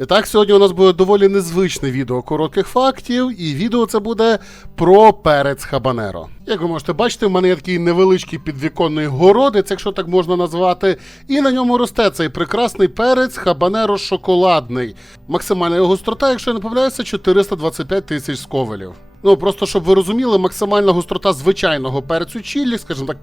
І так, сьогодні у нас буде доволі незвичне відео коротких фактів, і відео це буде про перець хабанеро. Як ви можете бачити, в мене є такий невеличкий підвіконний городець, якщо так можна назвати, і на ньому росте цей прекрасний перець хабанеро шоколадний. Максимальна його гострота, якщо я не помиляюся, 425 тисяч сковелів. Ну просто щоб ви розуміли, максимальна гострота звичайного перцю чілі, скажімо так,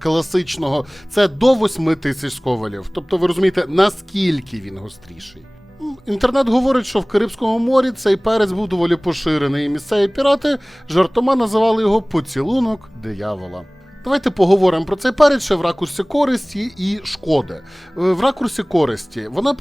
класичного, це до 8 тисяч сковелів. Тобто ви розумієте, наскільки він гостріший. М, Інтернет говорить, що в Карибському морі цей перець був доволі поширений, і місцеві пірати жартома називали його поцілунок диявола. Давайте поговоримо про цей перець ще в ракурсі користі і шкоди. Е, В ракурсі користі вона е,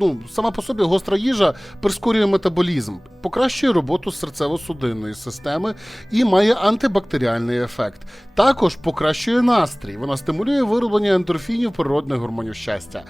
ну, сама по собі гостра їжа прискорює метаболізм, покращує роботу серцево-судинної системи і має антибактеріальний ефект. Також покращує настрій. Вона стимулює вироблення ендорфінів природних гормонів щастя.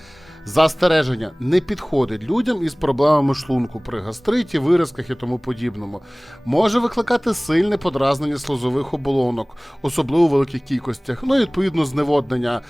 Застереження не підходить людям із проблемами шлунку при гастриті, виразках і тому подібному. Може викликати сильне подразнення слозових оболонок, особливо у великих кількостях. Ну і відповідно зневоднення.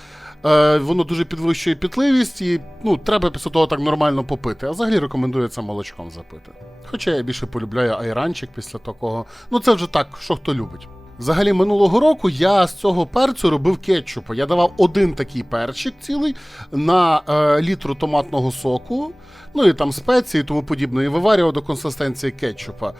Е, воно дуже підвищує пітливість і ну, треба після того так нормально попити. А взагалі рекомендується молочком запити. Хоча я більше полюбляю айранчик після такого. Ну це вже так, що хто любить. Взагалі, минулого року я з цього перцю робив кетчупу. Я давав один такий перчик цілий на е, літру томатного соку, ну і там спеції тому подібне, і виварював до консистенції кетчупа.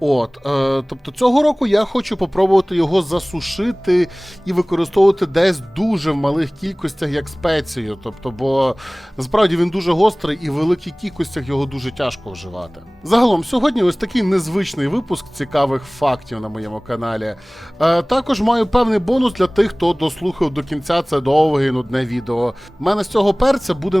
От, е, тобто цього року я хочу попробувати його засушити і використовувати десь дуже в малих кількостях як спецію. Тобто, бо насправді він дуже гострий і в великих кількостях його дуже тяжко вживати. Загалом, сьогодні ось такий незвичний випуск цікавих фактів на моєму каналі. Е, також маю певний бонус для тих, хто дослухав до кінця це довге і нудне відео. У мене з цього перця буде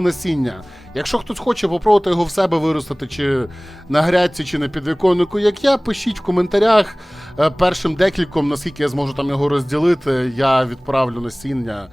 насіння. Якщо хтось хоче попробувати його в себе виростити, чи на грядці, чи на підвіконнику, як я, пишіть в коментарях Е, першим декільком, наскільки я зможу там його розділити, я відправлю насіння.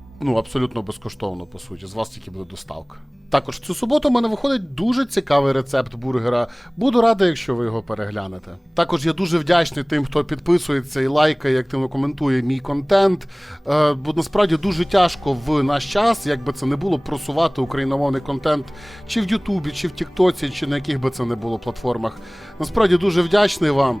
Ну, абсолютно безкоштовно, по суті. З вас тільки буде доставка. Також цю суботу в мене виходить дуже цікавий рецепт бургера. Буду радий, якщо ви його переглянете. Також я дуже вдячний тим, хто підписується і лайкає, і активно коментує мій контент. Е, бо насправді дуже тяжко в наш час, як би це не було, просувати україномовний контент чи в Ютубі, чи в Тіктоці, чи на яких би це не було платформах. Насправді дуже вдячний вам.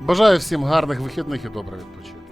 Бажаю всім гарних вихідних і добре відпочинку.